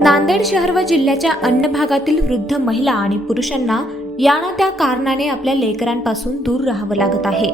नांदेड शहर व जिल्ह्याच्या अन्य भागातील वृद्ध महिला आणि पुरुषांना या ना त्या कारणाने आपल्या लेकरांपासून दूर राहावं लागत आहे.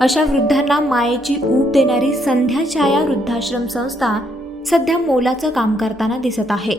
अशा वृद्धांना मायेची ऊब देणारी संध्या छाया वृद्धाश्रम संस्था सध्या मोलाचं काम करताना दिसत आहे.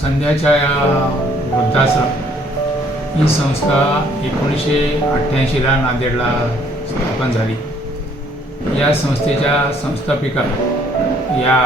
संध्याच्या वृद्धाश्रम ही संस्था एकोणीसशे अठ्ठ्याऐंशीला नांदेडला स्थापन झाली. या संस्थेच्या संस्थापिका या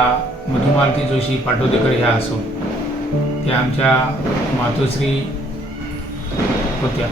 मधुमालती जोशी पाटोदेकर ह्या असो त्या आमच्या मातोश्री होत्या.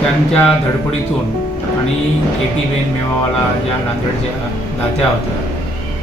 त्यांच्या धडपडीतून आणि के टी बेन मेवावाला ज्या नांदेडच्या दात्या होत्या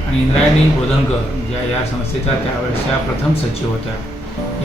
आणि इंद्रायणी बोधनकर ज्या या संस्थेच्या त्यावेळेसच्या प्रथम सचिव होत्या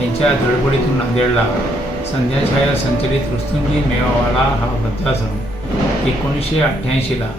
यांच्या धडपडीतून नांदेडला संध्याछाया संचलित रुस्तुंजी मेवावाला हा वृद्धाश्रम एकोणीसशे अठ्ठ्याऐंशीला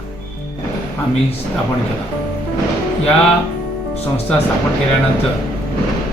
आम्ही स्थापन केला. या संस्था स्थापन केल्यानंतर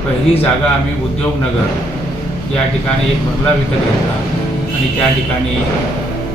पहिली जागा आम्ही उद्योगनगर या ठिकाणी एक बंगला विकत घेतला आणि त्या ठिकाणी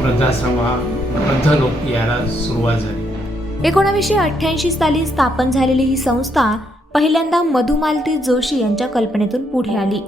वृद्धाश्रमा वृद्ध लोक यायला सुरुवात झाली. एकोणावीसशे अठ्ठ्याऐंशी साली स्थापन झालेली ही संस्था पहिल्यांदा मधुमालती जोशी यांच्या कल्पनेतून पुढे आली.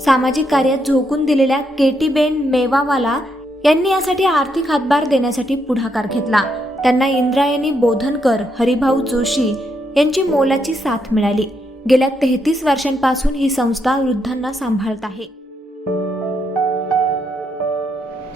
सामाजिक कार्यात झोकून दिलेल्या केटीबेन मेवावाला यांनी यासाठी आर्थिक हातभार देण्यासाठी पुढाकार घेतला. त्यांना इंद्रायणी बोधनकर हरिभाऊ जोशी यांची मोलाची साथ मिळाली. गेल्या तेहतीस वर्षांपासून ही संस्था वृद्धांना सांभाळत आहे.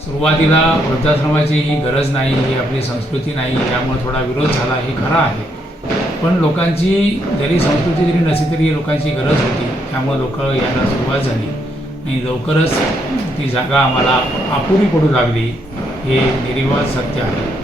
सुरुवातीला वृद्धाश्रमाची ही गरज नाही ही आपली संस्कृती नाही यामुळे थोडा विरोध झाला हे खरं आहे. पण लोकांची जरी संस्कृती जरी नसली तरी लोकांची गरज होती त्यामुळे लोक यायला सुरुवात झाली. आणि लवकरच ती जागा आम्हाला अपुरी पडू लागली हे निर्विवाद सत्य आहे.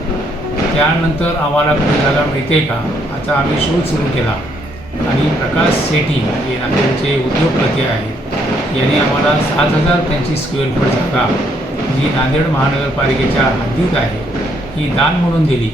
त्यानंतर आम्हाला कुठे जागा मिळते का आता आम्ही शोध सुरू केला. आणि प्रकाश सेठी हे नांदेडचे उद्योगपती आहेत. यांनी आम्हाला सात हजार त्यांची स्क्वेअर फूट जागा जी नांदेड महानगरपालिकेच्या हद्दीत आहे ही दान म्हणून दिली.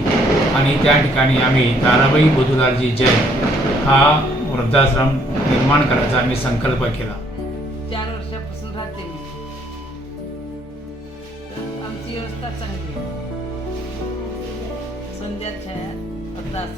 आणि त्या ठिकाणी आम्ही ताराबाई बधुलालजी जैन हा वृद्धाश्रम निर्माण करायचा आम्ही संकल्प केला. चार वर्षापासून राहते आमची व्यवस्था चांगली संध्या छाया अर्थास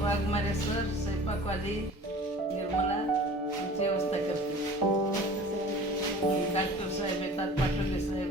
वाघमारे सर स्वयंपाकवाली निर्मला आमची व्यवस्था करते. डॉक्टर साहेब येतात पाटोले साहेब.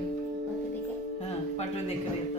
हां पाटोलेकर येतात.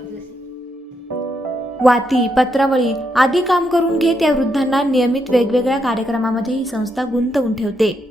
वाती पत्रावळी आदी काम करून घेत या वृद्धांना नियमित वेगवेगळ्या कार्यक्रमामध्ये ही संस्था गुंतवून ठेवते.